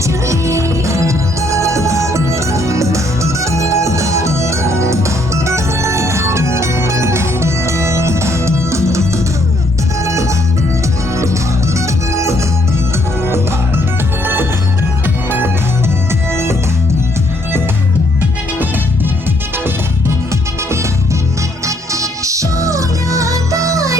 to me.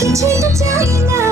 কিছুই তো চাই না।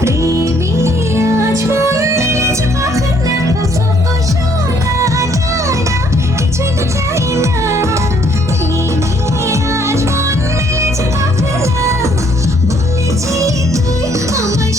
প্রেমী আজ মন মেলেছে পাখের দেখা সব শোনা যায় না। কিছুই তো চাই না।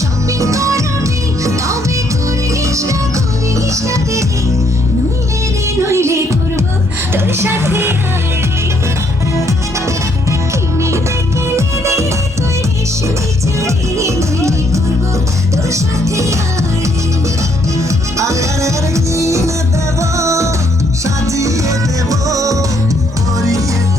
শপিং করাবি, তবে তোর নিষ্ঠা করি নিষ্ঠা দিদি। নইলে রে, নইলে করব তোর সাথে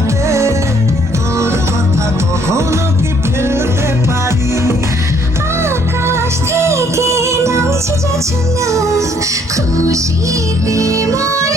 হাতে তোর কথা কখনো কি ফেলতে পারি? আকাশ থেকে নামছে যাচ্ছে না খুশিতে মন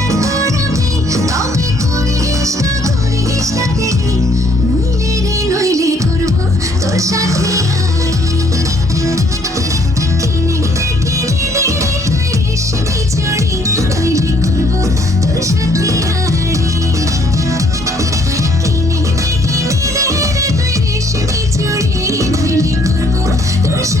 Reach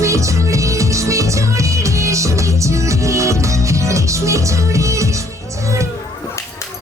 me to me.